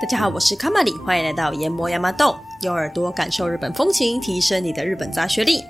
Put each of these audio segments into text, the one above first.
大家好，我是卡玛里，欢迎来到研磨亚麻豆，用耳朵感受日本风情，提升你的日本杂学力。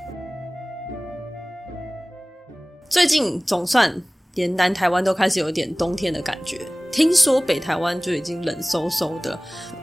最近总算连南台湾都开始有点冬天的感觉，听说北台湾就已经冷飕飕的。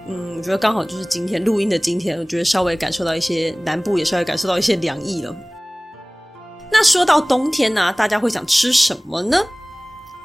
嗯，我觉得刚好就是今天录音的今天，我觉得稍微感受到一些南部也稍微感受到一些凉意了。那说到冬天呢、大家会想吃什么呢？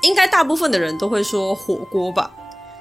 应该大部分的人都会说火锅吧。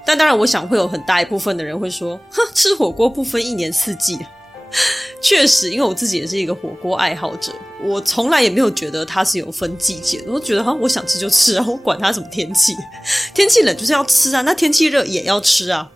但当然，我想会有很大一部分的人会说，哼，吃火锅不分一年四季。确实，因为我自己也是一个火锅爱好者，我从来也没有觉得它是有分季节的。我觉得好像我想吃就吃啊，我管它什么天气，天气冷就是要吃啊，那天气热也要吃啊。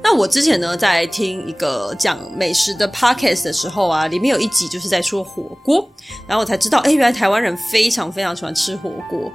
那我之前呢，在听一个讲美食的 podcast 的时候啊，里面有一集就是在说火锅，然后我才知道，哎，原来台湾人非常非常喜欢吃火锅。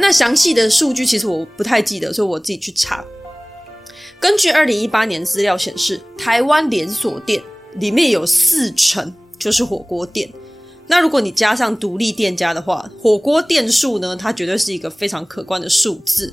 那详细的数据其实我不太记得，所以我自己去查。根据二零一八年资料显示，台湾连锁店里面有四成就是火锅店。那如果你加上独立店家的话，火锅店数呢，它绝对是一个非常可观的数字。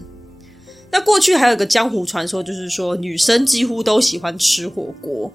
那过去还有个江湖传说，就是说女生几乎都喜欢吃火锅。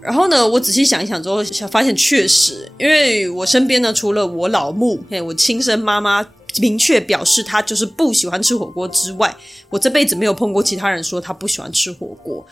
然后呢，我仔细想一想之后，发现确实，因为我身边呢，除了我老木，嘿，我亲生妈妈明确表示他就是不喜欢吃火锅之外，我这辈子没有碰过其他人说他不喜欢吃火锅。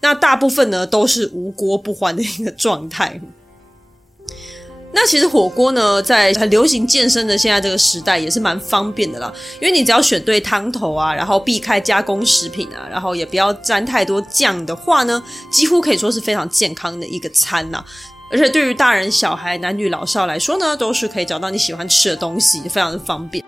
那大部分呢，都是无锅不欢的一个状态。那其实火锅呢，在很流行健身的现在这个时代，也是蛮方便的啦。因为你只要选对汤头啊，然后避开加工食品啊，然后也不要沾太多酱的话呢，几乎可以说是非常健康的一个餐呐。而且对于大人小孩、男女老少来说呢，都是可以找到你喜欢吃的东西，非常的方便。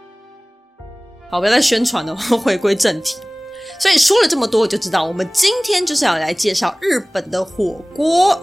好，不要再宣传了，回归正题。所以说了这么多，我就知道我们今天就是要来介绍日本的火锅。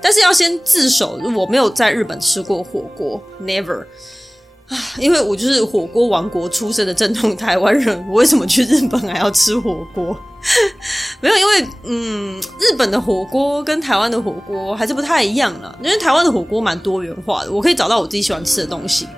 但是要先自首，我没有在日本吃过火锅，never，因为我就是火锅王国出身的正统台湾人，我为什么去日本还要吃火锅？没有，因为嗯，日本的火锅跟台湾的火锅还是不太一样啦，因为台湾的火锅蛮多元化的，我可以找到我自己喜欢吃的东西。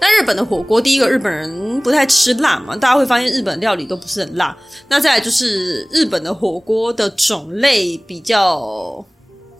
但日本的火锅，第一个日本人不太吃辣嘛，大家会发现日本料理都不是很辣。那再来就是日本的火锅的种类比较。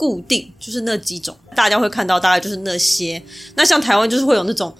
固定就是那几种，大家会看到大概就是那些。那像台湾就是会有那种，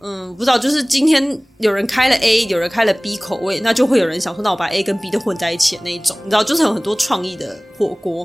嗯，不知道，就是今天 有人开了 A，有人开了 B 口味，那就会有人想说，那我把 A 跟 B 都混在一起那一种，你知道，就是有很多创意的火锅。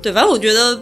对，反正我觉得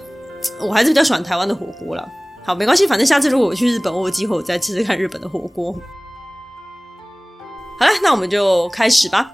我还是比较喜欢台湾的火锅啦。好，没关系，反正下次如果我去日本，我有机会我再吃吃看日本的火锅。好了，那我们就开始吧。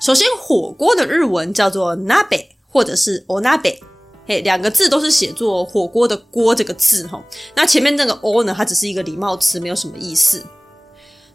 首先，火锅的日文叫做 nabe，或者是 onabe。嘿，两个字都是写作火锅的“锅”这个字哈。那前面那个 “o” 呢，它只是一个礼貌词，没有什么意思。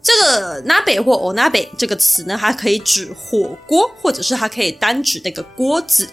这个 “nabe” 或 “onabe” 这个词呢，它可以指火锅，或者是它可以单指那个锅子。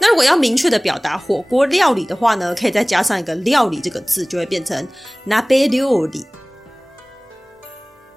那如果要明确的表达火锅料理的话呢，可以再加上一个“料理”这个字，就会变成 “nabe 料理”。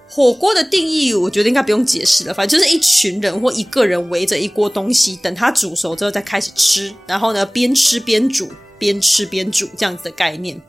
火锅的定义，我觉得应该不用解释了。反正就是一群人或一个人围着一锅东西，等它煮熟之后再开始吃。然后呢，边吃边煮，边吃边煮这样子的概念。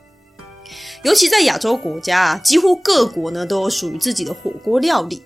尤其在亚洲国家啊，几乎各国呢都有属于自己的火锅料理。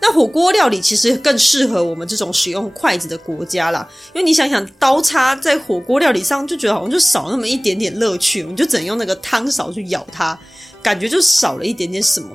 那火锅料理其实更适合我们这种使用筷子的国家啦，因为你想想，刀叉在火锅料理上就觉得好像就少那么一点点乐趣，你就只能用那个汤勺去舀它，感觉就少了一点点什么。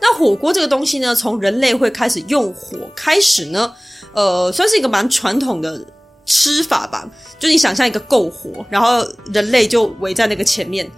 那火锅这个东西呢，从人类会开始用火开始呢，呃，算是一个蛮传统的吃法吧。就你想象一个篝火，然后人类就围在那个前面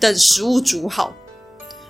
等食物煮好，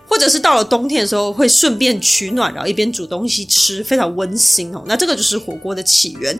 或者是到了冬天的时候会顺便取暖，然后一边煮东西吃，非常温馨哦。那这个就是火锅的起源。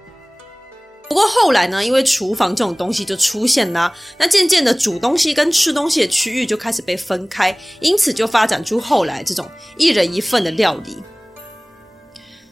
不过后来呢，因为厨房这种东西就出现啦，那渐渐的煮东西跟吃东西的区域就开始被分开，因此就发展出后来这种一人一份的料理。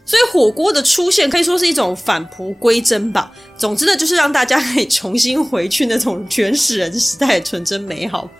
所以火锅的出现可以说是一种返璞归真吧。总之呢，就是让大家可以重新回去那种原始人时代的纯真美好。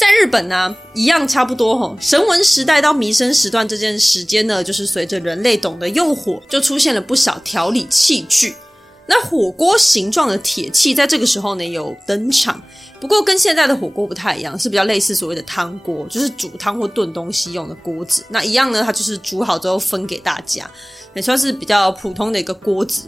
在日本呢、一样差不多吼。神文时代到弥生时段这件时间呢，就是随着人类懂得用火，就出现了不少调理器具。那火锅形状的铁器在这个时候呢有登场，不过跟现在的火锅不太一样，是比较类似所谓的汤锅，就是煮汤或炖东西用的锅子。那一样呢，它就是煮好之后分给大家，也算是比较普通的一个锅子。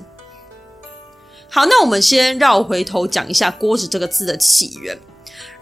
好，那我们先绕回头讲一下“锅子”这个字的起源。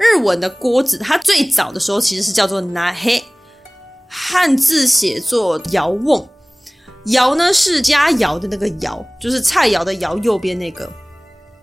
日文的锅子，它最早的时候其实是叫做“拿黑”，汉字写作“窑瓮”。窑呢是佳肴的那个窑，就是菜肴的窑右边那个。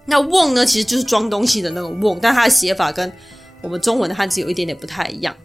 那瓮呢其实就是装东西的那个瓮，但它的写法跟我们中文的汉字有一点点不太一样。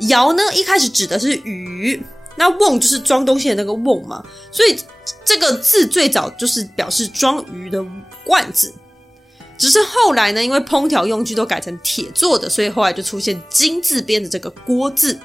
窑呢一开始指的是鱼，那瓮就是装东西的那个瓮嘛，所以。这个字最早就是表示装鱼的罐子，只是后来呢，因为烹调用具都改成铁做的，所以后来就出现金字边的这个锅字。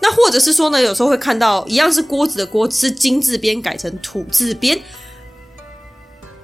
那或者是说呢，有时候会看到一样是锅子的锅，是金字边改成土字边，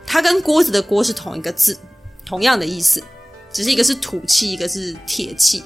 它跟锅子的锅是同一个字，同样的意思，只是一个是土器，一个是铁器。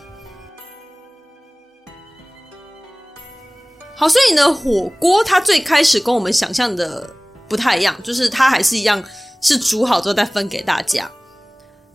好，所以呢，火锅它最开始跟我们想象的不太一样，就是它还是一样是煮好之后再分给大家。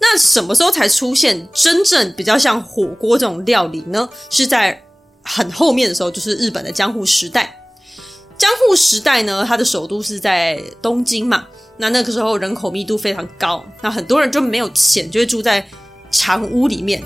那什么时候才出现真正比较像火锅这种料理呢？是在很后面的时候，就是日本的江户时代。江户时代呢，它的首都是在东京嘛，那那个时候人口密度非常高，那很多人就没有钱，就会住在长屋里面。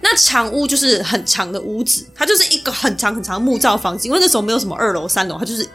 那长屋就是很长的屋子，它就是一个很长很长的木造房子，因为那时候没有什么二楼三楼，它就是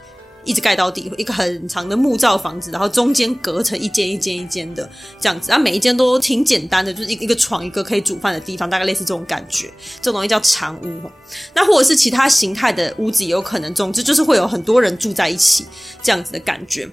一直盖到底，一个很长的木造房子，然后中间隔成一间一间一间的这样子，啊，每一间都挺简单的，就是一一个床，一个可以煮饭的地方，大概类似这种感觉，这种东西叫长屋。那或者是其他形态的屋子也有可能，总之就是会有很多人住在一起这样子的感觉。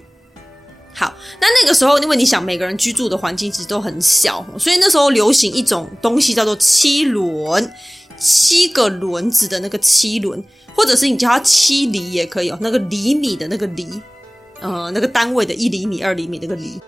好，那那个时候，因为你想每个人居住的环境其实都很小，所以那时候流行一种东西叫做七轮，七个轮子的那个七轮，或者是你叫它七厘也可以哦，那个厘米的那个厘，呃，那个单位的一厘米、二厘米那个厘。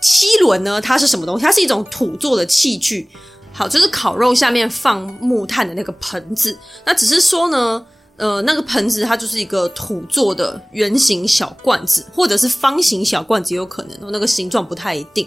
七轮呢，它是什么东西？它是一种土做的器具，好，就是烤肉下面放木炭的那个盆子。那只是说呢。呃，那个盆子它就是一个土做的圆形小罐子，或者是方形小罐子也有可能，那个形状不太一定。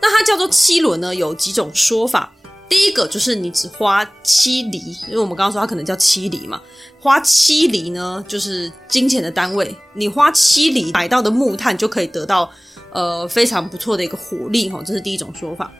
那它叫做七轮呢，有几种说法。第一个就是你只花七厘，因为我们刚刚说它可能叫七厘嘛，花七厘呢就是金钱的单位，你花七厘买到的木炭就可以得到呃非常不错的一个火力哈，这是第一种说法。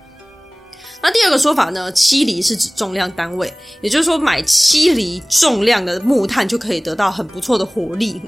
那第二个说法呢？七厘是指重量单位，也就是说买七厘重量的木炭就可以得到很不错的火力。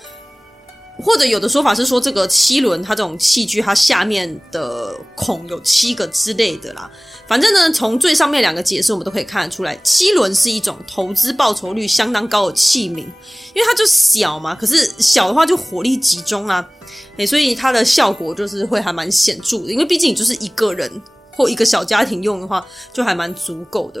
或者有的说法是说，这个七轮它这种器具，它下面的孔有七个之类的啦。反正呢，从最上面两个解释，我们都可以看得出来，七轮是一种投资报酬率相当高的器皿，因为它就小嘛，可是小的话就火力集中啊，诶，所以它的效果就是会还蛮显著的，因为毕竟就是一个人。或一个小家庭用的话，就还蛮足够的。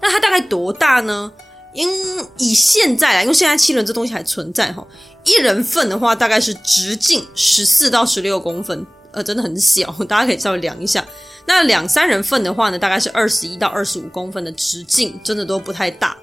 那它大概多大呢？因以现在来，因为现在七轮这东西还存在哈，一人份的话大概是直径十四到十六公分，呃，真的很小，大家可以稍微量一下。那两三人份的话呢，大概是二十一到二十五公分的直径，真的都不太大。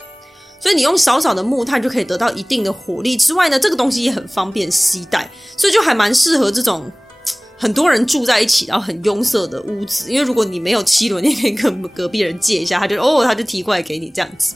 所以你用少少的木炭就可以得到一定的火力之外呢，这个东西也很方便携带，所以就还蛮适合这种。很多人住在一起，然后很拥塞的屋子，因为如果你没有七轮，你可以跟隔壁人借一下，他就哦，他就提过来给你这样子。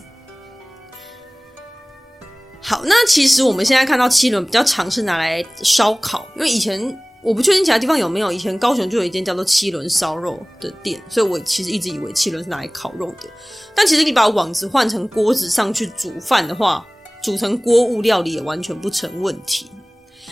好，那其实我们现在看到七轮比较常是拿来烧烤，因为以前我不确定其他地方有没有，以前高雄就有一间叫做七轮烧肉的店，所以我其实一直以为七轮是拿来烤肉的。但其实你把网子换成锅子上去煮饭的话，煮成锅物料理也完全不成问题。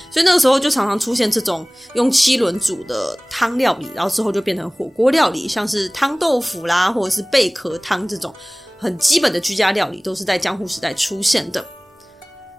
所以那个时候就常常出现这种用七轮煮的汤料理，然后之后就变成火锅料理，像是汤豆腐啦，或者是贝壳汤这种很基本的居家料理，都是在江户时代出现的。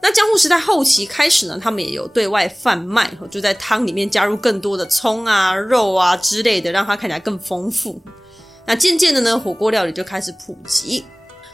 那江户时代后期开始呢，他们也有对外贩卖，就在汤里面加入更多的葱啊、肉啊之类的，让它看起来更丰富。那渐渐的呢，火锅料理就开始普及。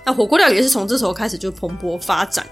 那火锅料理也是从这时候开始就蓬勃发展。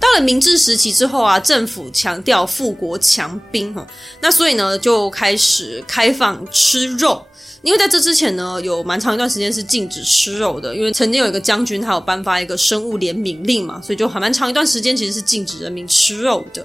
到了明治时期之后啊，政府强调富国强兵哈，那所以呢就开始开放吃肉。因为在这之前呢，有蛮长一段时间是禁止吃肉的，因为曾经有一个将军他有颁发一个生物怜悯令嘛，所以就还蛮长一段时间其实是禁止人民吃肉的。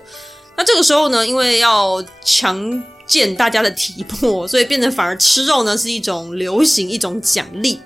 那这个时候呢，因为要强健大家的体魄，所以变得反而吃肉呢是一种流行，一种奖励，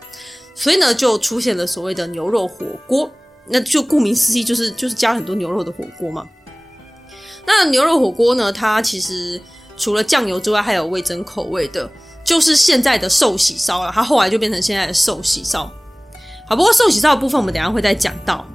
所以呢就出现了所谓的牛肉火锅。那就顾名思义，就是就是加很多牛肉的火锅嘛。那牛肉火锅呢，它其实除了酱油之外，还有味噌口味的，就是现在的寿喜烧了。它后来就变成现在的寿喜烧。好，不过寿喜烧的部分我们等下会再讲到。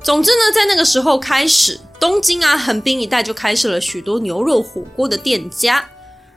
总之呢，在那个时候开始，东京啊、横滨一带就开设了许多牛肉火锅的店家。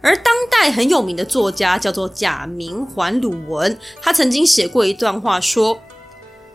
而当代很有名的作家叫做假名环鲁文，他曾经写过一段话说：“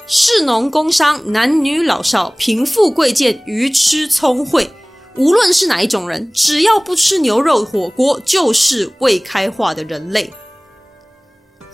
士农工商、男女老少、贫富贵贱、愚痴聪慧，无论是哪一种人，只要不吃牛肉火锅，就是未开化的人类。”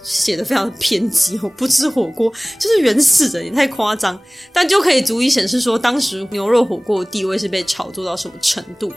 写的非常偏激哦，不吃火锅就是原始人，也太夸张，但就可以足以显示说，当时牛肉火锅的地位是被炒作到什么程度。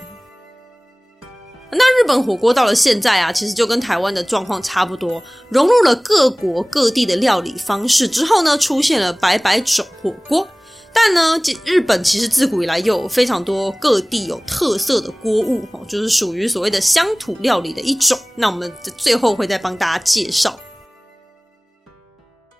那日本火锅到了现在啊，其实就跟台湾的状况差不多，融入了各国各地的料理方式之后呢，出现了百百种火锅。但呢，日本其实自古以来又有非常多各地有特色的锅物哦，就是属于所谓的乡土料理的一种。那我们最后会再帮大家介绍。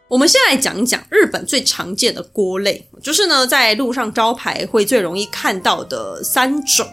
我们先来讲一讲日本最常见的锅类，就是呢，在路上招牌会最容易看到的三种：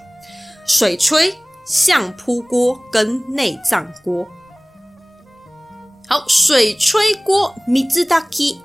水炊、相扑锅跟内脏锅。好，水炊锅，Mizutaki，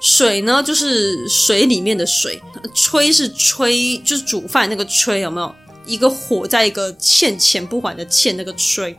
水呢就是水里面的水，炊是炊，就是煮饭那个炊，有没有？一个火在一个欠钱不还的欠那个炊。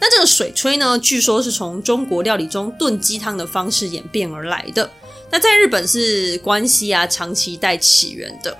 那这个水炊呢，据说是从中国料理中炖鸡汤的方式演变而来的。那在日本是关西啊长崎一带起源的。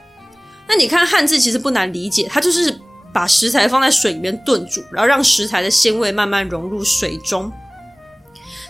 那你看汉字其实不难理解，它就是把食材放在水里面炖煮，然后让食材的鲜味慢慢融入水中。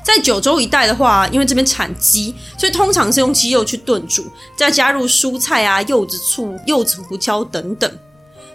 在九州一带的话，因为这边产鸡，所以通常是用鸡肉去炖煮，再加入蔬菜啊、柚子醋、柚子胡椒等等。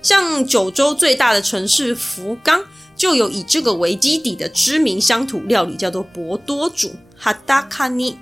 像九州最大的城市福冈。就有以这个为基底的知名乡土料理，叫做博多煮哈达卡尼。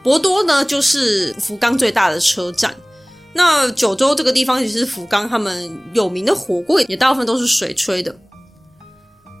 博多呢，就是福冈最大的车站。那九州这个地方，其实福冈他们有名的火锅也大部分都是水吹的。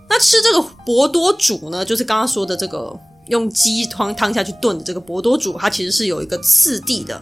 那吃这个博多煮呢，就是刚刚说的这个用鸡汤汤下去炖的这个博多煮，它其实是有一个次第的。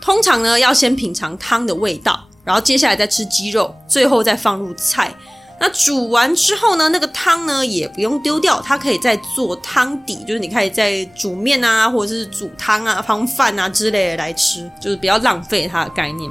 通常呢，要先品尝汤的味道，然后接下来再吃鸡肉，最后再放入菜。那煮完之后呢，那个汤呢也不用丢掉，它可以再做汤底，就是你可以再煮面啊，或者是煮汤啊、放饭啊之类的来吃，就是不要浪费它的概念。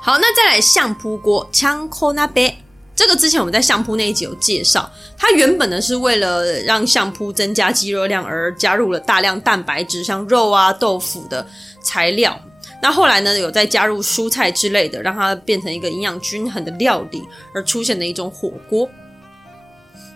好，那再来相扑锅，枪口那杯，这个之前我们在相扑那一集有介绍，它原本呢是为了让相扑增加肌肉量而加入了大量蛋白质，像肉啊、豆腐的材料。那后来呢，有再加入蔬菜之类的，让它变成一个营养均衡的料理，而出现的一种火锅。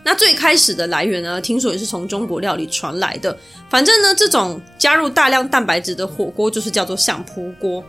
那最开始的来源呢，听说也是从中国料理传来的。反正呢，这种加入大量蛋白质的火锅，就是叫做相扑锅。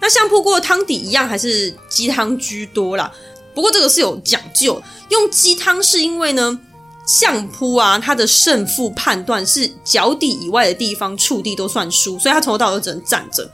那相扑锅的汤底一样还是鸡汤居多啦，不过这个是有讲究，用鸡汤是因为呢，相扑啊，它的胜负判断是脚底以外的地方触地都算输，所以它从头到尾都只能站着。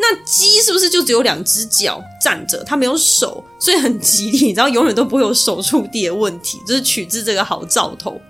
那鸡是不是就只有两只脚站着？它没有手，所以很吉利，然后永远都不会有手触地的问题，这是取自这个好兆头。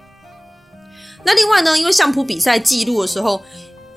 那另外呢，因为相扑比赛记录的时候，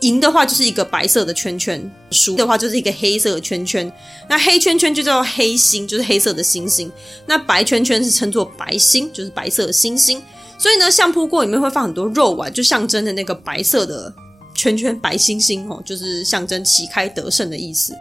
赢的话就是一个白色的圈圈，输的话就是一个黑色的圈圈。那黑圈圈就叫做黑星，就是黑色的星星。那白圈圈是称作白星，就是白色的星星。所以呢，相扑锅里面会放很多肉丸，就象征的那个白色的。圈圈白星星哦，就是象征旗开得胜的意思。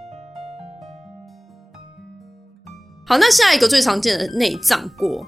好，那下一个最常见的内脏锅，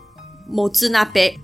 もつ锅，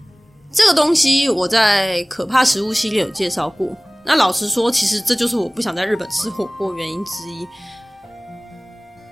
这个东西我在可怕食物系列有介绍过。那老实说，其实这就是我不想在日本吃火锅原因之一。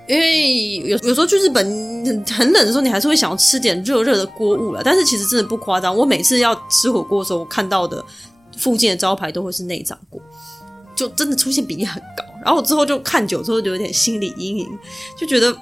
因为有有时候去日本很冷的时候，你还是会想要吃点热热的锅物了。但是其实真的不夸张，我每次要吃火锅的时候，我看到的附近的招牌都会是内脏锅。就真的出现比例很高，然后我之后就看久之后就有点心理阴影，就觉得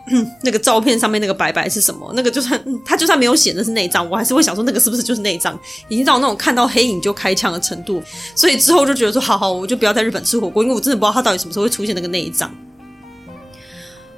那个照片上面那个白白是什么？那个就算他就算没有写的是内脏，我还是会想说那个是不是就是内脏？已经到那种看到黑影就开枪的程度，所以之后就觉得说好好，我就不要在日本吃火锅，因为我真的不知道他到底什么时候会出现那个内脏。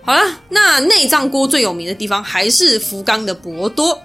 好了，那内脏锅最有名的地方还是福冈的博多，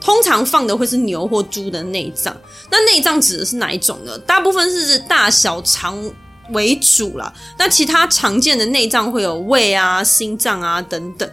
通常放的会是牛或猪的内脏。那内脏指的是哪一种呢？大部分是大小肠为主啦，那其他常见的内脏会有胃啊、心脏啊等等。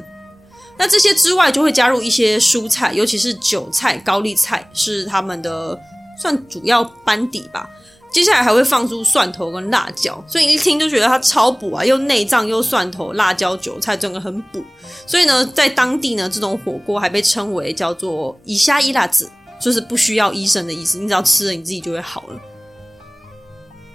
那这些之外，就会加入一些蔬菜，尤其是韭菜、高丽菜是他们的算主要班底吧。接下来还会放出蒜头跟辣椒，所以一听就觉得它超补啊，又内脏又蒜头、辣椒、韭菜，整个很补。所以呢，在当地呢，这种火锅还被称为叫做“以下一辣子”，就是不需要医生的意思，你只要吃了你自己就会好了。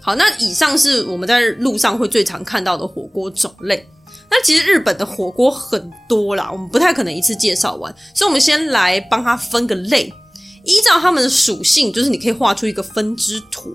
好，那以上是我们在路上会最常看到的火锅种类。那其实日本的火锅很多啦，我们不太可能一次介绍完，所以我们先来帮它分个类。依照它们的属性，就是你可以画出一个分支图。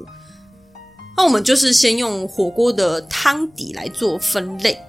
那我们就是先用火锅的汤底来做分类，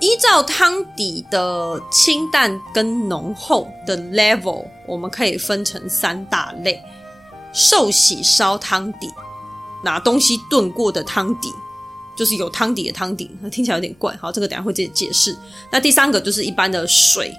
依照汤底的清淡跟浓厚的 level，我们可以分成三大类：寿喜烧汤底，拿东西炖过的汤底，就是有汤底的汤底，听起来有点怪。好，这个等下会自己解释。那第三个就是一般的水。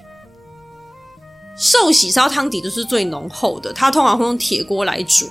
寿喜烧汤底都是最浓厚的，它通常会用铁锅来煮。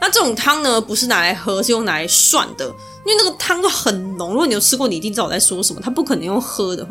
那这种汤呢，不是拿来喝，是用拿来涮的，因为那个汤就很浓。如果你有吃过，你一定知道我在说什么。它不可能用喝的，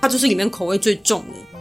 它就是里面口味最重的。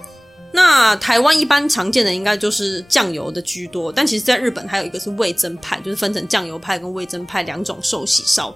那台湾一般常见的应该就是酱油的居多，但其实在日本还有一个是味增派，就是分成酱油派跟味增派两种寿喜烧。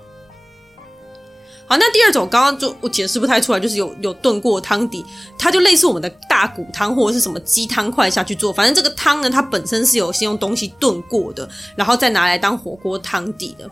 好，那第二种刚刚就我解释不太出来，就是有有炖过汤底，它就类似我们的大骨汤或者是什么鸡汤块下去做，反正这个汤呢，它本身是有先用东西炖过的，然后再拿来当火锅汤底的。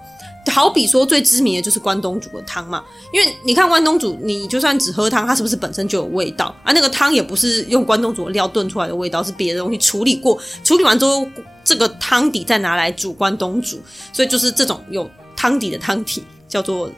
好比说最知名的就是关东煮的汤嘛，因为你看关东煮，你就算只喝汤，它是不是本身就有味道啊？那个汤也不是用关东煮的料炖出来的味道，是别的东西处理过，处理完之后这个汤底再拿来煮关东煮，所以就是这种有汤底的汤底叫做。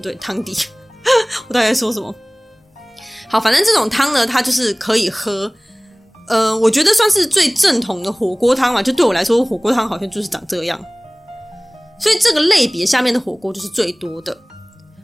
对，汤底，我大概在说什么？好，反正这种汤呢，它就是可以喝。呃，我觉得算是最正统的火锅汤嘛。就对我来说，火锅汤好像就是长这样。所以这个类别下面的火锅就是最多的。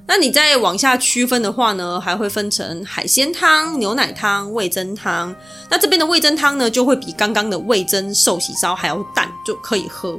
那你再往下区分的话呢，还会分成海鲜汤、牛奶汤、味噌汤。那这边的味噌汤呢，就会比刚刚的味噌寿喜烧还要淡，就可以喝。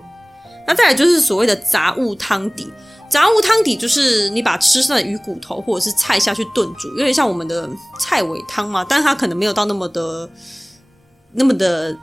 那再来就是所谓的杂物汤底。杂物汤底就是你把吃剩的鱼骨头或者是菜下去炖煮，有点像我们的菜尾汤嘛，但是它可能没有到那么的那么的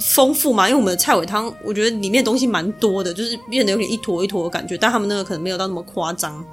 丰富嘛，因为我们的菜尾汤，我觉得里面东西蛮多的，就是变得有点一坨一坨的感觉，但他们那个可能没有到那么夸张。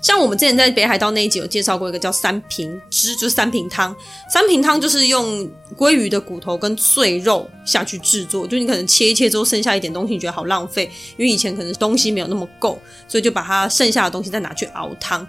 像我们之前在北海道那一集有介绍过一个叫三平汁，就是三平汤。三平汤就是用鲑鱼的骨头跟碎肉下去制作，就你可能切一切之后剩下一点东西，你觉得好浪费，因为以前可能东西没有那么够，所以就把它剩下的东西再拿去熬汤。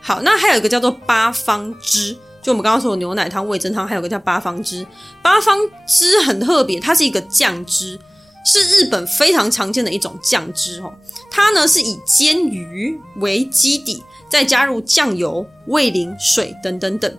好，那还有一个叫做八方汁，就我们刚刚说的牛奶汤、味噌汤，还有一个叫八方汁。八方汁很特别，它是一个酱汁。是日本非常常见的一种酱汁哦，它呢是以煎鱼为基底，再加入酱油、味淋、水等等等，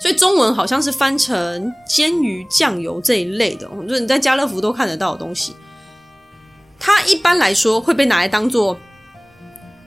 所以中文好像是翻成煎鱼酱油这一类的，就是你在家乐福都看得到的东西。它一般来说会被拿来当做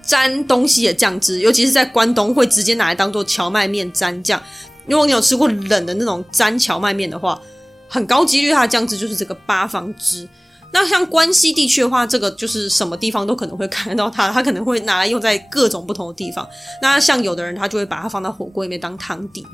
沾东西的酱汁，尤其是在关东会直接拿来当做荞麦面沾酱。如果你有吃过冷的那种沾荞麦面的话。很高几率它的酱汁就是这个八方汁。那像关西地区的话，这个就是什么地方都可能会看得到它，它可能会拿来用在各种不同的地方。那像有的人他就会把它放到火锅里面当汤底。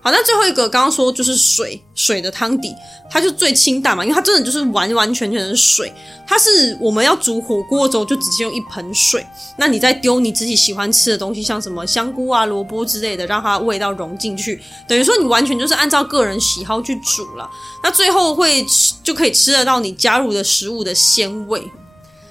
好，那最后一个刚刚说就是水水的汤底，它就最清淡嘛，因为它真的就是完完全全的水。它是我们要煮火锅的时候就直接用一盆水，那你再丢你自己喜欢吃的东西，像什么香菇啊、萝卜之类的，让它味道融进去，等于说你完全就是按照个人喜好去煮了。那最后会吃就可以吃得到你加入的食物的鲜味，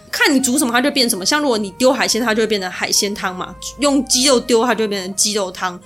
看你煮什么它就变什么。像如果你丢海鲜，它就会变成海鲜汤嘛；用鸡肉丢，它就会变成鸡肉汤。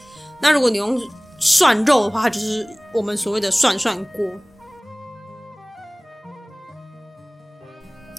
那如果你用涮肉的话，就是我们所谓的涮涮锅。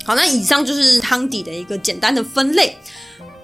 好，那以上就是汤底的一个简单的分类。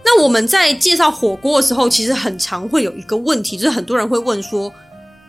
那我们在介绍火锅的时候，其实很常会有一个问题，就是很多人会问说，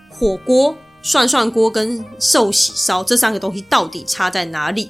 火锅、涮涮锅跟寿喜烧这三个东西到底差在哪里？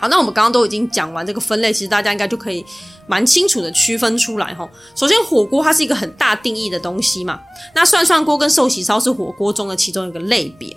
好，那我们刚刚都已经讲完这个分类，其实大家应该就可以蛮清楚的区分出来哈。首先，火锅它是一个很大定义的东西嘛。那涮涮锅跟寿喜烧是火锅中的其中一个类别。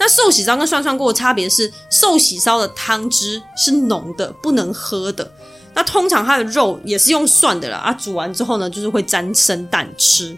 那寿喜烧跟涮涮锅的差别是，寿喜烧的汤汁是浓的，不能喝的。那通常它的肉也是用涮的啦，啊，煮完之后呢，就是会沾生蛋吃。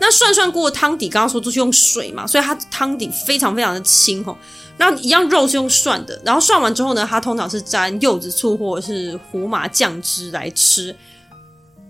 那涮涮锅的汤底，刚刚说都是用水嘛，所以它汤底非常非常的清吼。那一样肉是用涮的，然后涮完之后呢，它通常是沾柚子醋或者是胡麻酱汁来吃。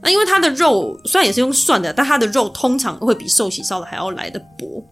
那因为它的肉虽然也是用涮的，但它的肉通常会比寿喜烧的还要来得薄。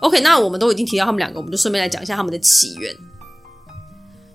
OK，那我们都已经提到他们两个，我们就顺便来讲一下他们的起源。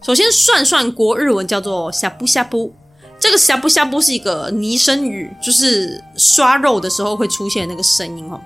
首先，涮涮锅日文叫做呷哺呷哺，这个呷不呷哺是一个拟声语，就是刷肉的时候会出现那个声音哦。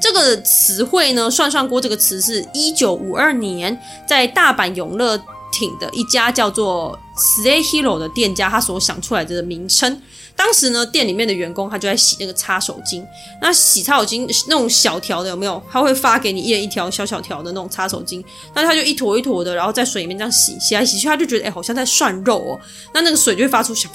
这个词汇呢，涮涮锅这个词是一九五二年在大阪永乐挺的一家叫做 Stay Hero 的店家，他所想出来的名称。当时呢，店里面的员工他就在洗那个擦手巾。那洗擦手巾那种小条的有没有？他会发给你一人一条小小条的那种擦手巾。那他就一坨一坨的，然后在水里面这样洗，洗来洗去，他就觉得哎，好像在涮肉哦。那那个水就会发出小不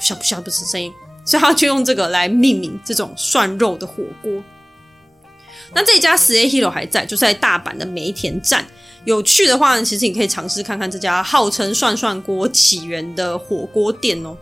小不小的声音，所以他就用这个来命名这种涮肉的火锅。那这家十 A Hero 还在，就在大阪的梅田站。有趣的话呢，其实你可以尝试看看这家号称涮涮锅起源的火锅店哦。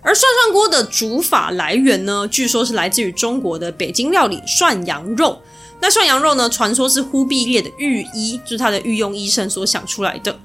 而涮涮锅的煮法来源呢，据说是来自于中国的北京料理涮羊肉。那涮羊肉呢，传说是忽必烈的御医，就是他的御用医生所想出来的。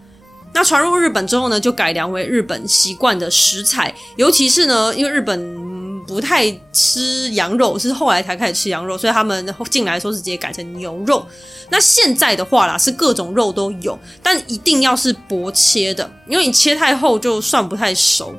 那传入日本之后呢，就改良为日本习惯的食材。尤其是呢，因为日本不太吃羊肉，是后来才开始吃羊肉，所以他们进来的时候是直接改成牛肉。那现在的话啦，是各种肉都有，但一定要是薄切的，因为你切太厚就算不太熟。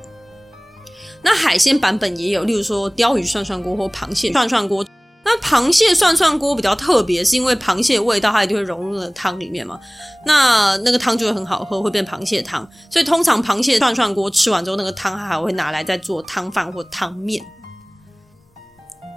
那海鲜版本也有，例如说鲷鱼涮涮锅或螃蟹涮涮锅。那螃蟹涮涮锅比较特别，是因为螃蟹味道它一定会融入那个汤里面嘛。那那个汤就会很好喝，会变螃蟹汤。所以通常螃蟹涮涮锅吃完之后，那个汤它还会拿来再做汤饭或汤面。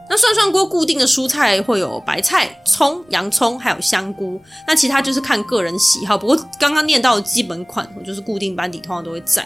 那涮涮锅固定的蔬菜会有白菜、葱、洋葱，还有香菇。那其他就是看个人喜好。不过刚刚念到的基本款，我就是固定班底通常都会在。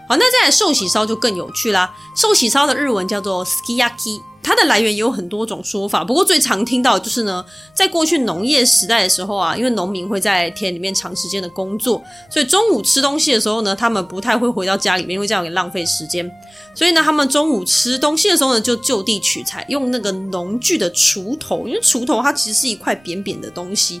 好，那再来寿喜烧就更有趣啦。寿喜烧的日文叫做 “skiyaki”。它的来源也有很多种说法，不过最常听到就是呢，在过去农业时代的时候啊，因为农民会在田里面长时间的工作，所以中午吃东西的时候呢，他们不太会回到家里面，因为这样也浪费时间。所以呢，他们中午吃东西的时候呢，就就地取材，用那个农具的锄头，因为锄头它其实是一块扁扁的东西，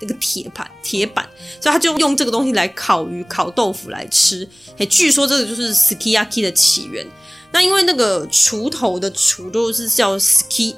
那个铁盘铁板，所以他就用这个东西来烤鱼、烤豆腐来吃。嘿，据说这个就是 Skiyaki 的起源。那因为那个锄头的锄都是叫 ski，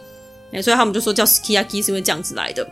所以他们就说叫 sukiyaki 是因为这样子来的。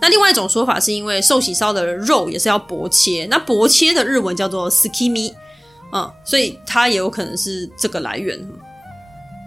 那另外一种说法是因为寿喜烧的肉也是要薄切，那薄切的日文叫做 skimi，嗯，所以它也有可能是这个来源。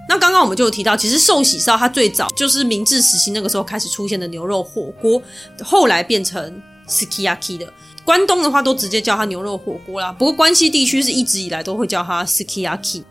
那刚刚我们就有提到，其实寿喜烧它最早就是明治时期那个时候开始出现的牛肉火锅，后来变成 skiaki 的。关东的话都直接叫它牛肉火锅啦，不过关西地区是一直以来都会叫它 skiaki。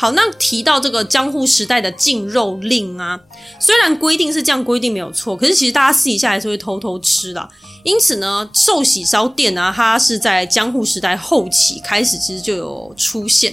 好，那提到这个江户时代的禁肉令啊，虽然规定是这样规定没有错，可是其实大家私底下还是会偷偷吃的。因此呢，寿喜烧店啊，它是在江户时代后期开始其实就有出现。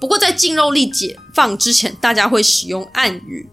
不过在禁肉令解放之前，大家会使用暗语。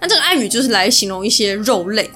那这个暗语就是来形容一些肉类，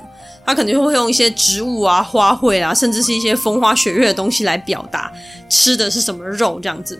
它肯定会用一些植物啊、花卉啊，甚至是一些风花雪月的东西来表达吃的是什么肉这样子。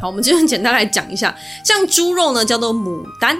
好，我们就简单来讲一下，像猪肉呢叫做牡丹，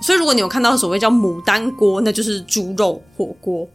所以如果你有看到所谓叫牡丹锅，那就是猪肉火锅，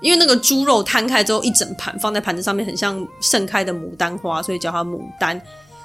因为那个猪肉摊开之后一整盘放在盘子上面，很像盛开的牡丹花，所以叫它牡丹。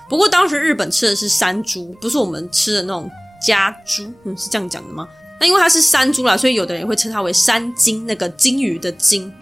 不过当时日本吃的是山猪，不是我们吃的那种家猪，嗯，是这样讲的吗？那因为它是山猪啦，所以有的人会称它为山金，那个金鱼的金。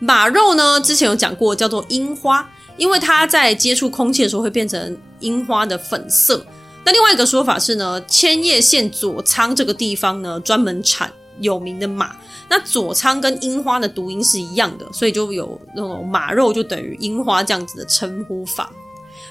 马肉呢，之前有讲过，叫做樱花。因为它在接触空气的时候会变成樱花的粉色。那另外一个说法是呢，千叶县佐仓这个地方呢，专门产有名的马。那佐仓跟樱花的读音是一样的，所以就有那种马肉就等于樱花这样子的称呼法。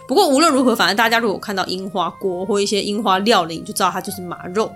不过无论如何，反正大家如果看到樱花锅或一些樱花料理，你就知道它就是马肉。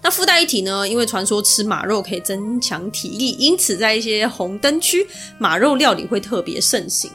那附带一提呢，因为传说吃马肉可以增强体力，因此在一些红灯区，马肉料理会特别盛行。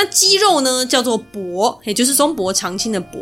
那鸡肉呢，叫做薄，也就是松柏长青的柏，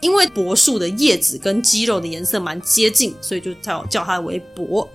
因为柏树的叶子跟鸡肉的颜色蛮接近，所以就叫叫它为柏。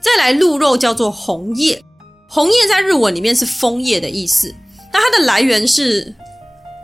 再来鹿肉叫做红叶，红叶在日文里面是枫叶的意思。那它的来源是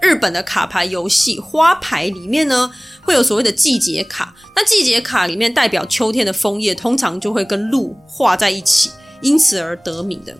日本的卡牌游戏花牌里面呢，会有所谓的季节卡。那季节卡里面代表秋天的枫叶，通常就会跟鹿画在一起，因此而得名的。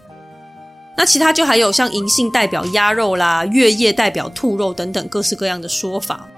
那其他就还有像银杏代表鸭肉啦，月夜代表兔肉等等各式各样的说法。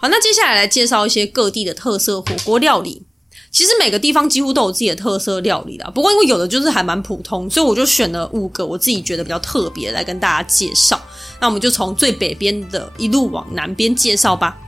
好，那接下来来介绍一些各地的特色火锅料理。其实每个地方几乎都有自己的特色料理啦，不过因为有的就是还蛮普通，所以我就选了五个我自己觉得比较特别来跟大家介绍。那我们就从最北边的一路往南边介绍吧。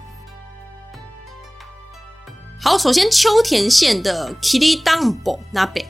好，首先秋田县的 Kiridanbo 那边，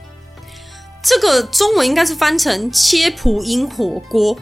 这个中文应该是翻成切蒲英火锅。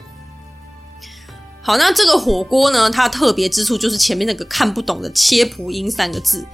好，那这个火锅呢，它特别之处就是前面那个看不懂的“切蒲英”三个字。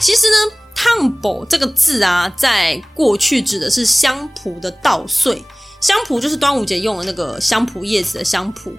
其实呢，“汤宝”这个字啊，在过去指的是香蒲的稻穗。香蒲就是端午节用的那个香蒲叶子的香蒲。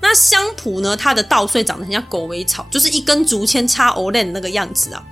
那香蒲呢，它的稻穗长得很像狗尾草，就是一根竹签插藕链的那个样子啊。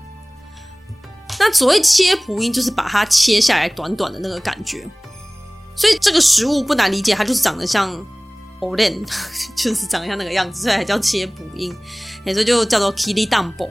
那所谓“切蒲英”，就是把它切下来短短的那个感觉。所以这个食物不难理解，它就是长得像。o l n 就是长得像那个样子，所以还叫切蒲英，所以就叫做 Kiridanbo。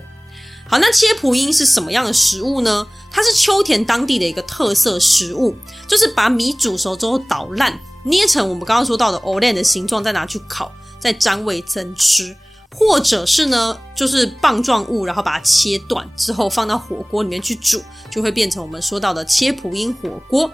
好，那切蒲英是什么样的食物呢？它是秋田当地的一个特色食物，就是把米煮熟之后捣烂，捏成我们刚刚说到的 o l n 的形状，再拿去烤，再沾味增吃，或者是呢，就是棒状物，然后把它切断之后放到火锅里面去煮，就会变成我们说到的切普音火锅。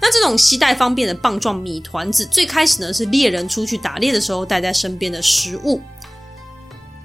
那这种携带方便的棒状米团子，最开始呢是猎人出去打猎的时候带在身边的食物。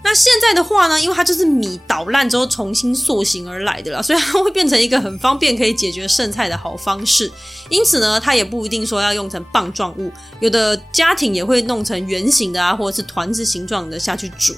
那现在的话呢，因为它就是米捣烂之后重新塑形而来的啦，所以它会变成一个很方便可以解决剩菜的好方式。因此呢，它也不一定说要用成棒状物，有的家庭也会弄成圆形的啊，或者是团子形状的下去煮。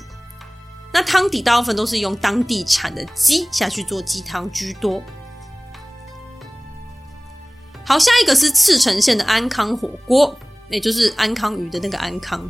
那汤底大部分都是用当地产的鸡下去做鸡汤居多。好，下一个是赤城县的安康火锅，也就是安康鱼的那个安康，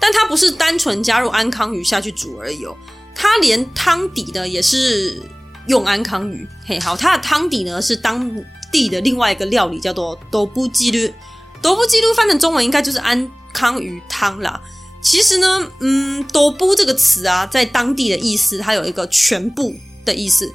但它不是单纯加入安康鱼下去煮而已哦，它连汤底呢也是用安康鱼。嘿，好，它的汤底呢是当地的另外一个料理，叫做豆布鸡噜。豆布鸡噜翻成中文应该就是安康鱼汤啦。其实呢，嗯，豆布这个词啊，在当地的意思，它有一个全部的意思。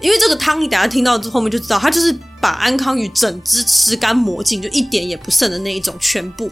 因为这个汤，你等下听到之后面就知道，它就是把安康鱼整只吃干抹净，就一点也不剩的那一种全部。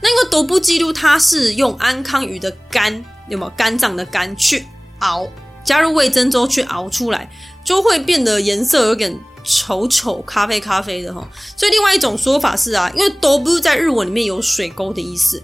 那个豆腐鸡噜，它是用安康鱼的肝，有没有肝脏的肝去熬，加入味噌之后去熬出来，就会变得颜色有点丑丑咖啡咖啡的哈。所以另外一种说法是啊，因为豆腐在日文里面有水沟的意思。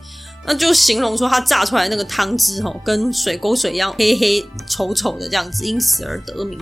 那就形容说，它炸出来那个汤汁吼，跟水沟水一样黑黑丑丑的这样子，因此而得名。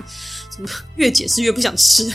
怎么越解释越不想吃？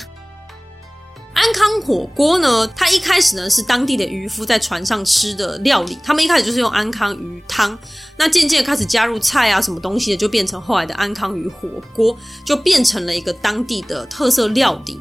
安康火锅呢？它一开始呢是当地的渔夫在船上吃的料理，他们一开始就是用安康鱼汤，那渐渐开始加入菜啊什么东西的，就变成后来的安康鱼火锅，就变成了一个当地的特色料理。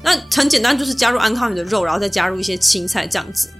那很简单，就是加入安康鱼的肉，然后再加入一些青菜这样子。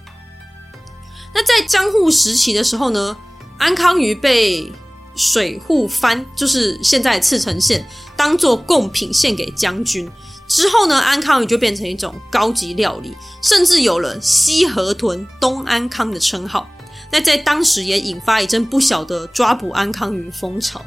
那在江户时期的时候呢，安康鱼被水户藩，就是现在茨城县，当做贡品献给将军。之后呢，安康鱼就变成一种高级料理，甚至有了西河豚东安康的称号。那在当时也引发一阵不小的抓捕安康鱼风潮。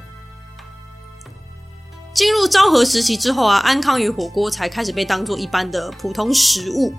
进入昭和时期之后啊，安康鱼火锅才开始被当做一般的普通食物。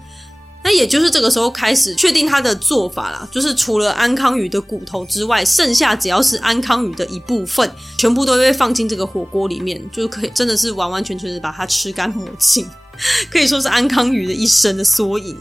那也就是这个时候开始确定它的做法啦，就是除了安康鱼的骨头之外，剩下只要是安康鱼的一部分，全部都会被放进这个火锅里面，就可以真的是完完全全的把它吃干抹净，可以说是安康鱼的一生的缩影。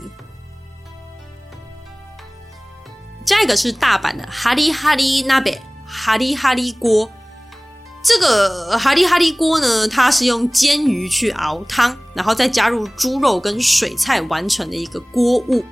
下一个是大阪的哈利哈利锅，哈利哈利锅。这个哈利哈利锅呢，它是用煎鱼去熬汤，然后再加入猪肉跟水菜完成的一个锅物。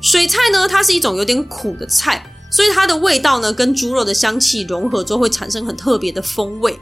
水菜呢，它是一种有点苦的菜，所以它的味道呢跟猪肉的香气融合之后，会产生很特别的风味。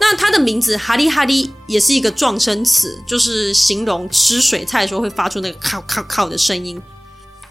那它的名字哈利哈利也是一个状声词，就是形容吃水菜的时候会发出那个咔咔咔的声音。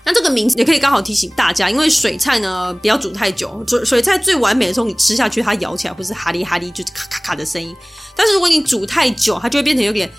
那这个名字也可以刚好提醒大家，因为水菜呢不要煮太久，水水菜最完美的时候你吃下去，它咬起来会是哈利哈利，就是咔咔咔的声音。但是如果你煮太久，它就会变成有点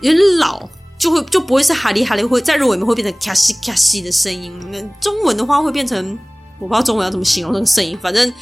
有点老，就会就不会是哈利哈利，会在肉里面会变成咔西咔西的声音。那中文的话会变成我不知道中文要怎么形容那个声音，反正。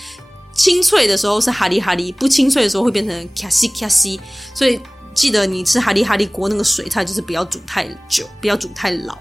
清脆的时候是哈利哈利，不清脆的时候会变成卡西卡西。所以记得你吃哈利哈利锅那个水菜，就是不要煮太久，不要煮太老。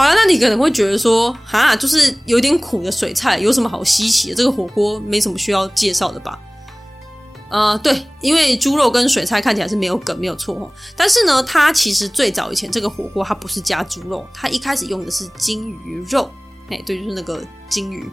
好了，那你可能会觉得说，哈，就是有点苦的水菜，有什么好稀奇的？这个火锅没什么需要介绍的吧？呃，对，因为猪肉跟水菜看起来是没有梗，没有错哦。但是呢，它其实最早以前这个火锅它不是加猪肉，它一开始用的是金鱼肉。哎，对，就是那个金鱼。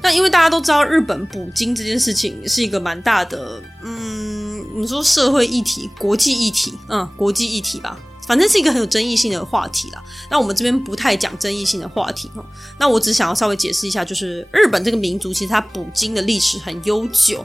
那因为大家都知道，日本捕鲸这件事情是一个蛮大的，嗯，你说社会议题、国际议题，嗯，国际议题吧，反正是一个很有争议性的话题啦。那我们这边不太讲争议性的话题哦。那我只想要稍微解释一下，就是日本这个民族其实它捕鲸的历史很悠久。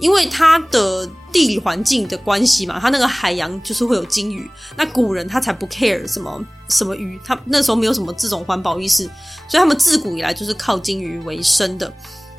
因为它的地理环境的关系嘛，它那个海洋就是会有鲸鱼。那古人他才不 care 什么什么鱼，他那时候没有什么这种环保意识，所以他们自古以来就是靠鲸鱼为生的。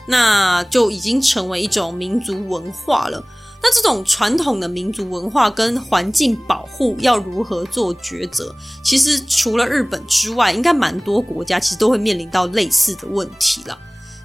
那就已经成为一种民族文化了。那这种传统的民族文化跟环境保护要如何做抉择？其实除了日本之外，应该蛮多国家其实都会面临到类似的问题啦。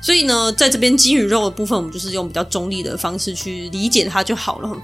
所以呢，在这边鲸鱼肉的部分，我们就是用比较中立的方式去理解它就好了。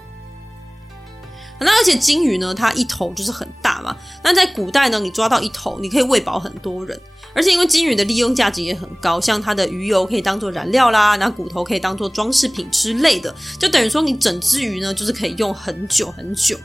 那而且鲸鱼呢，它一头就是很大嘛。那在古代呢，你抓到一头，你可以喂饱很多人。而且因为鲸鱼的利用价值也很高，像它的鱼油可以当做燃料啦，那骨头可以当做装饰品之类的，就等于说你整只鱼呢，就是可以用很久很久。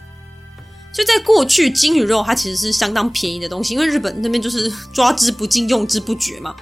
所以在过去，鲸鱼肉它其实是相当便宜的东西，因为日本那边就是 抓之不尽，用之不绝嘛。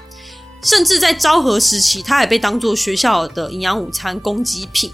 甚至在昭和时期，它还被当作学校的营养午餐供给品。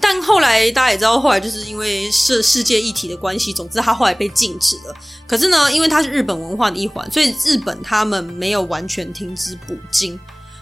但后来大家也知道，后来就是因为是世界议题的关系，总之它后来被禁止了。可是呢，因为它是日本文化的一环，所以日本他们没有完全停止捕鲸。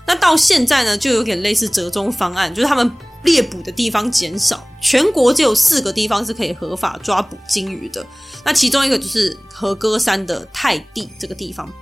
那到现在呢，就有点类似折中方案，就是他们猎捕的地方减少，全国只有四个地方是可以合法抓捕鲸鱼的。那其中一个就是和歌山的泰地这个地方。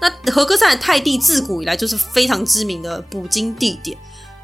那和歌山的泰地自古以来就是非常知名的捕鲸地点。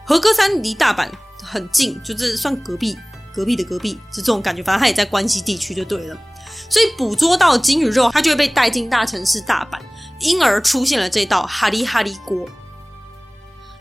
和歌山离大阪很近，就是算隔壁，隔壁的隔壁是这种感觉。反正它也在关西地区就对了。所以捕捉到鲸鱼肉，它就会被带进大城市大阪，因而出现了这道哈利哈利锅。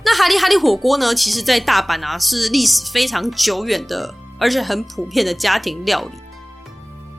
那哈利哈利火锅呢，其实在大阪啊是历史非常久远的，而且很普遍的家庭料理。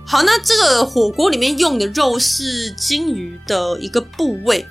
好，那这个火锅里面用的肉是鲸鱼的一个部位，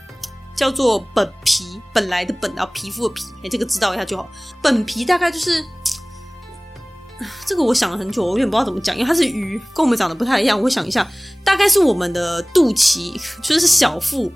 叫做本皮，本来的本，然后皮肤的皮，哎，这个知道一下就好。本皮大概就是，这个我想了很久，我有点不知道怎么讲，因为它是鱼，跟我们长得不太一样。我想一下，大概是我们的肚脐，就是小腹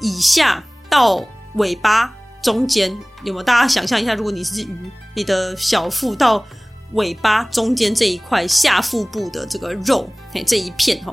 以下到尾巴中间，有没有？大家想象一下，如果你是鱼，你的小腹到。尾巴中间这一块下腹部的这个肉，嘿，这一片哈。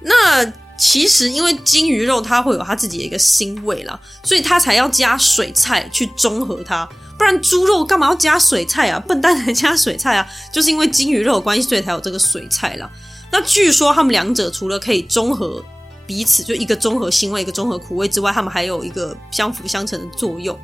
那其实因为鲸鱼肉它会有它自己的一个腥味啦，所以它才要加水菜去中和它。不然猪肉干嘛要加水菜啊？笨蛋才加水菜啊！就是因为鲸鱼肉的关系，所以才有这个水菜啦。那据说他们两者除了可以中和彼此，就一个中和腥味，一个中和苦味之外，他们还有一个相辅相成的作用。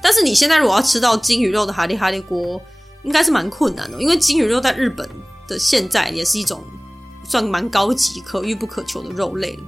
但是你现在如果要吃到鲸鱼肉的哈利哈利锅，应该是蛮困难的，因为鲸鱼肉在日本的现在也是一种算蛮高级、可遇不可求的肉类了。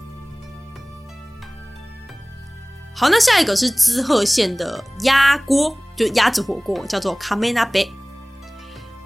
好，那下一个是滋贺县的鸭锅，就鸭子火锅，叫做卡梅纳贝。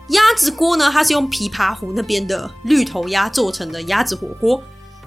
鸭子锅呢，它是用琵琶湖那边的绿头鸭做成的鸭子火锅。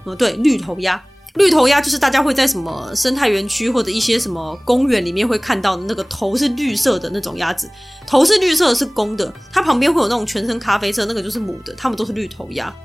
嗯，对，绿头鸭。绿头鸭就是大家会在什么生态园区或者一些什么公园里面会看到的那个头是绿色的那种鸭子，头是绿色的是公的，它旁边会有那种全身咖啡色，那个就是母的，它们都是绿头鸭。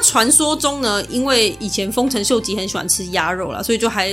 传说中呢，因为以前丰臣秀吉很喜欢吃鸭肉啦，所以就还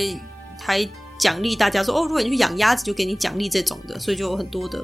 还奖励大家说哦，如果你去养鸭子，就给你奖励这种的，所以就有很多的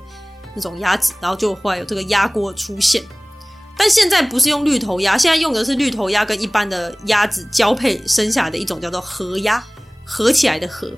那种鸭子，然后就会有这个鸭锅出现。但现在不是用绿头鸭，现在用的是绿头鸭跟一般的鸭子交配生下的一种叫做合鸭，合起来的合。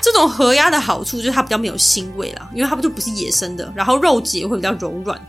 这种合鸭的好处就是它比较没有腥味啦，因为它不就不是野生的，然后肉质也会比较柔软。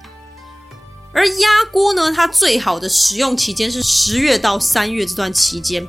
而鸭锅呢，它最好的食用期间是十月到三月这段期间，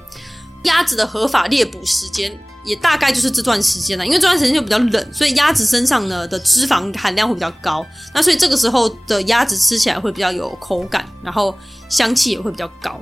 鸭子的合法猎捕时间。也大概就是这段时间了，因为这段时间就比较冷，所以鸭子身上呢的脂肪含量会比较高。那所以这个时候的鸭子吃起来会比较有口感，然后香气也会比较高。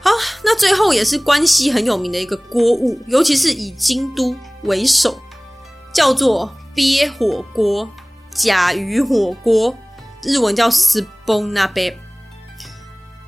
好，那最后也是关西很有名的一个锅物，尤其是以京都为首，叫做鳖火锅、甲鱼火锅，日文叫 sbona。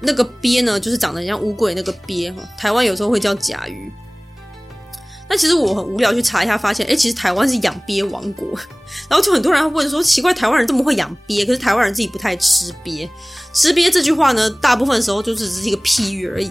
那个鳖呢，就是长得像乌龟那个鳖哈。台湾有时候会叫甲鱼。那其实我很无聊去查一下，发现哎，其实台湾是养鳖王国。然后就很多人会问说，奇怪，台湾人这么会养鳖，可是台湾人自己不太吃鳖。吃鳖这句话呢，大部分时候就是只是一个譬喻而已。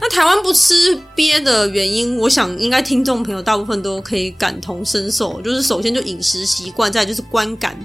那台湾不吃鳖的原因，我想应该听众朋友大部分都可以感同身受，就是首先就饮食习惯，再就是观感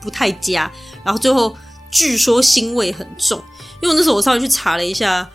不太佳，然后最后。据说腥味很重，因为那时候我稍微去查了一下，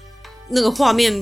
那个画面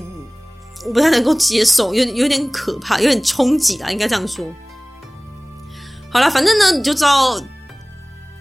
我不太能够接受，有有点可怕，有点冲击啦，应该这样说。好了，反正呢，你就知道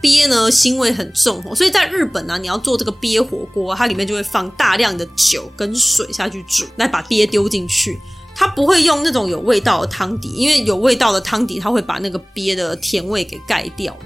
鳖呢腥味很重，所以在日本呢、你要做这个鳖火锅，它里面就会放大量的酒跟水下去煮，来把鳖丢进去。它不会用那种有味道的汤底，因为有味道的汤底它会把那个鳖的甜味给盖掉。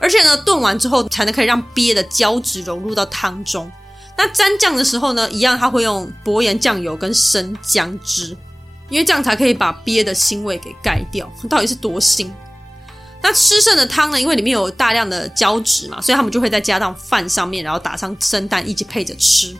而且呢，炖完之后才能可以让鳖的胶质融入到汤中。那沾酱的时候呢，一样它会用薄盐酱油跟生姜汁，因为这样才可以把鳖的腥味给盖掉。到底是多腥？那吃剩的汤呢，因为里面有大量的胶质嘛，所以他们就会再加到饭上面，然后打上生蛋一起配着吃。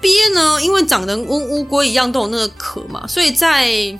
鳖呢，因为长得跟乌龟一样都有那个壳嘛，所以在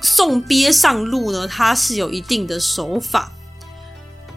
送鳖上路呢，它是有一定的手法，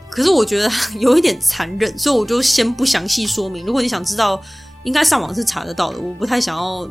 可是我觉得有一点残忍，所以我就先不详细说明。如果你想知道，应该上网是查得到的。我不太想要，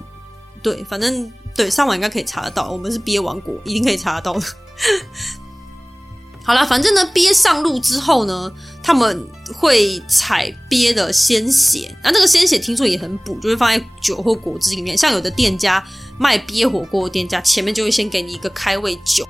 对，反正对，上网应该可以查得到。我们是鳖王国，一定可以查得到的。好啦，反正呢，鳖上路之后呢，他们会采鳖的鲜血，那这个鲜血听说也很补，就会放在酒或果汁里面。像有的店家。卖鳖火锅店家前面就会先给你一个开胃酒，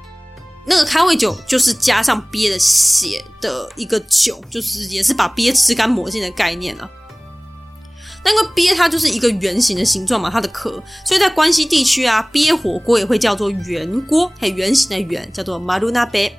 那个开胃酒就是加上鳖的血的一个酒，就是也是把鳖吃干抹净的概念啊。那个鳖它就是一个圆形的形状嘛，它的壳，所以在关西地区啊，鳖火锅也会叫做圆锅，还有圆形的圆叫做马鲁纳贝。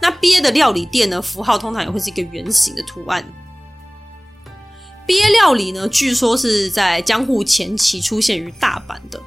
那鳖的料理店呢，符号通常也会是一个圆形的图案。鳖料理呢，据说是在江户前期出现于大阪的。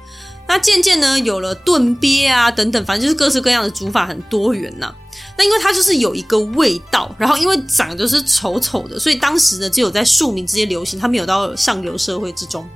那渐渐呢，有了炖鳖啊等等，反正就是各式各样的煮法，很多元呐、那因为它就是有一个味道，然后因为长得就是丑丑的，所以当时呢，只有在庶民之间流行，它没有到上流社会之中。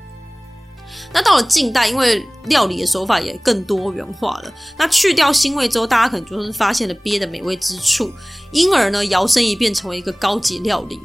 那到了近代，因为料理的手法也更多元化了，那去掉腥味之后，大家可能就是发现了鳖的美味之处，因而呢，摇身一变成为一个高级料理。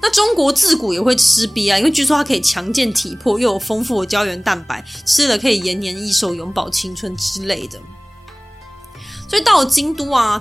那中国自古也会吃鳖啊，因为据说它可以强健体魄，又有丰富的胶原蛋白，吃了可以延年益寿、永葆青春之类的。所以到了京都啊，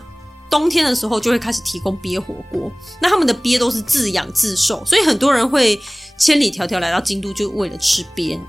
冬天的时候就会开始提供鳖火锅。那他们的鳖都是自养自售，所以很多人会千里迢迢来到京都，就为了吃鳖。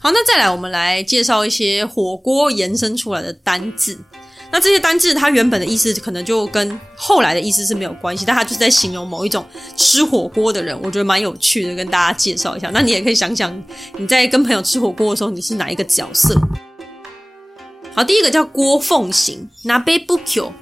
好，那再来，我们来介绍一些火锅延伸出来的单字。那这些单字，它原本的意思可能就跟后来的意思是没有关系，但它就是在形容某一种吃火锅的人，我觉得蛮有趣的，跟大家介绍一下。那你也可以想想，你在跟朋友吃火锅的时候，你是哪一个角色？好，第一个叫郭奉行，拿杯不 q。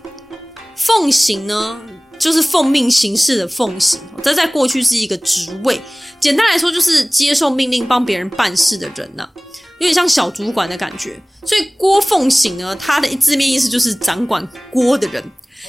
奉行呢，就是奉命行事的奉行，这在过去是一个职位，简单来说就是接受命令帮别人办事的人呐、啊。有点像小主管的感觉，所以郭奉行呢，它的字面意思就是掌管锅的人。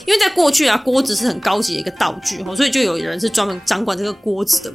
因为在过去啊，锅子是很高级的一个道具，所以就有人是专门掌管这个锅子的。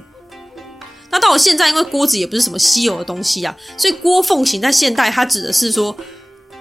那到了现在，因为锅子也不是什么稀有的东西啊，所以锅奉行在现代它指的是说，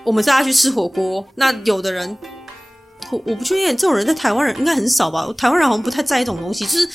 我们大家去吃火锅，那有的人，我我不确定这种人在台湾人应该很少吧？台湾人好像不太在意这种东西，就是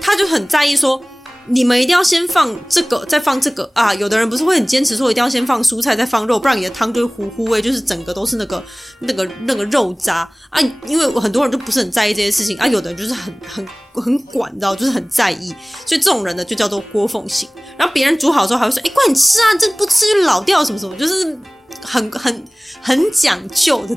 他就很在意说。你们一定要先放这个，再放这个啊！有的人不是会很坚持说一定要先放蔬菜，再放肉，不然你的汤就会糊糊味，就是整个都是那个那个那个肉渣啊！因为很多人就不是很在意这些事情啊，有的人就是很很很管，你知道，就是很在意，所以这种人呢就叫做郭凤行。然后别人煮好之后还会说：“哎，乖，你吃啊，这不吃就老掉什么什么。”就是很很很讲究的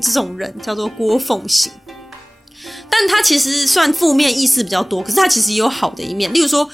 这种人叫做郭凤行。但他其实算负面意思比较多，可是他其实也有好的一面，例如说。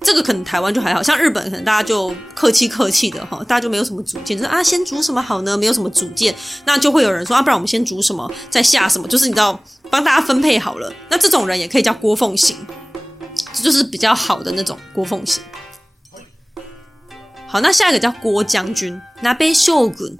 这个可能台湾就还好，像日本可能大家就客气客气的哈，大家就没有什么主见，就是啊，先煮什么好呢？没有什么主见，那就会有人说啊，不然我们先煮什么，再下什么，就是你知道帮大家分配好了。那这种人也可以叫郭凤行，这就是比较好的那种郭凤行。好，那下一个叫郭将军，那被秀滚，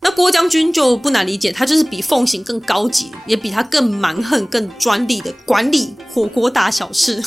那郭将军就不难理解，他就是比奉行更高级，也比他更蛮横、更专利的管理火锅大小事。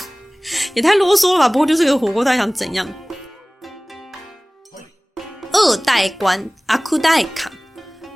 也太啰嗦了吧！不过就是个火锅，他想怎样？二代官阿库代卡，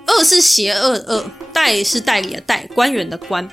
二是邪恶二，代是代理的代，官员的官。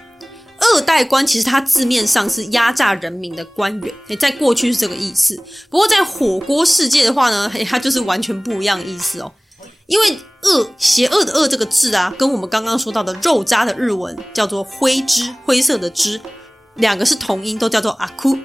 二代官其实它字面上是压榨人民的官员，诶，在过去是这个意思。不过在火锅世界的话呢，诶，它就是完全不一样的意思哦。因为恶邪恶的恶这个字啊，跟我们刚刚说到的肉渣的日文叫做灰汁，灰色的汁，两个是同音，都叫做阿库。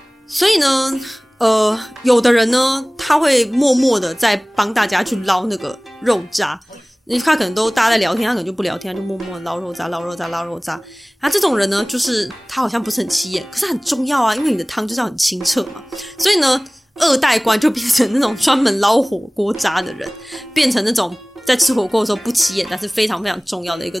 所以呢，呃，有的人呢，他会默默的在帮大家去捞那个肉渣，因为他可能都大家在聊天，他可能就不聊天，他就默默捞肉渣、捞肉渣、捞肉渣。他这种人呢，就是他好像不是很起眼，可是很重要啊，因为你的汤就是要很清澈嘛。所以呢，二代官就变成那种专门捞火锅渣的人，变成那种在吃火锅的时候不起眼，但是非常非常重要的一个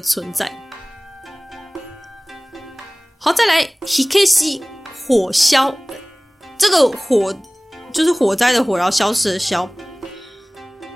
存在。好，再来 Hikesi 火消。这个火就是火灾的火，然后消失的消，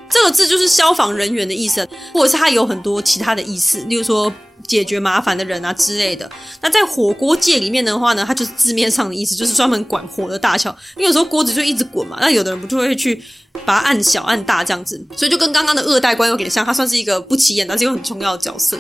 这个字就是消防人员的意思，或者是它有很多其他的意思，例如说解决麻烦的人啊之类的。那在火锅界里面的话呢，它就是字面上的意思，就是专门管火的大小。因为有时候锅子就一直滚嘛，那有的人不就会去把它按小按大这样子，所以就跟刚刚的二代官有点像，它算是一个不起眼但是又很重要的角色。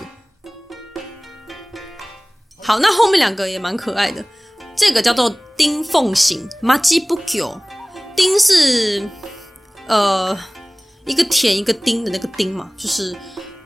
好，那后面两个也蛮可爱的。这个叫做丁奉行，马吉不久。町是呃一个田一个丁的那个丁嘛，就是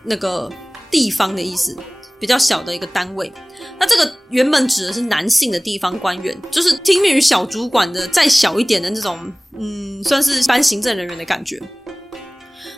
那个地方的意思，比较小的一个单位。那这个原本指的是男性的地方官员，就是听命于小主管的再小一点的那种，嗯，算是一般行政人员的感觉。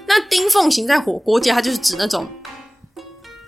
那丁奉行在火锅界，它就是指那种。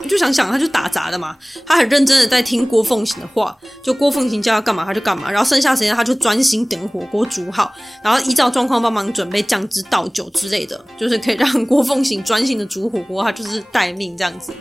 你就想想，他就打杂的嘛，他很认真的在听郭凤行的话，就郭凤行叫他干嘛他就干嘛，然后剩下时间他就专心等火锅煮好，然后依照状况帮忙准备酱汁倒酒之类的，就是可以让郭凤行专心的煮火锅，他就是待命这样子。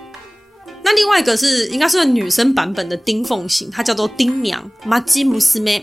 那另外一个是应该是女生版本的丁凤行，她叫做丁娘，马吉姆斯妹。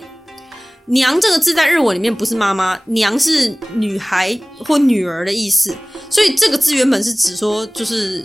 娘这个字在日文里面不是妈妈，娘是女孩或女儿的意思，所以这个字原本是指说就是。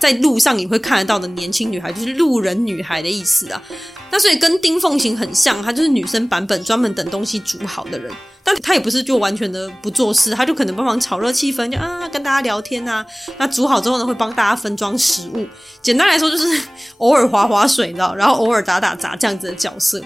在路上你会看得到的年轻女孩，就是路人女孩的意思啊。那所以跟丁奉行很像，她就是女生版本，专门等东西煮好的人。但她也不是就完全的不做事，她就可能帮忙炒热气氛，就啊跟大家聊天啊。那煮好之后呢，会帮大家分装食物。简单来说就是偶尔划划水，你知道，然后偶尔打打杂这样子的角色。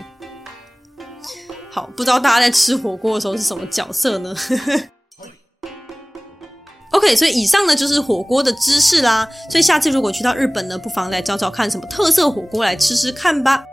好，不知道大家在吃火锅的时候是什么角色呢？OK，所以以上呢就是火锅的知识啦。所以下次如果去到日本呢，不妨来找找看什么特色火锅来吃吃看吧。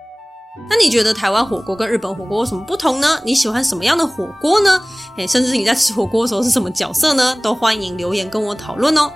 那你觉得台湾火锅跟日本火锅有什么不同呢？你喜欢什么样的火锅呢？诶，甚至你在吃火锅的时候是什么角色呢？都欢迎留言跟我讨论哦。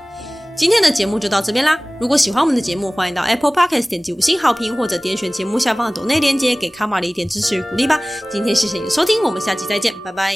今天的节目就到这边啦。如果喜欢我们的节目，欢迎到 Apple Podcast 点击五星好评，或者点选节目下方的抖内链接，给卡玛丽一点支持与鼓励吧。今天谢谢你的收听，我们下期再见，拜拜。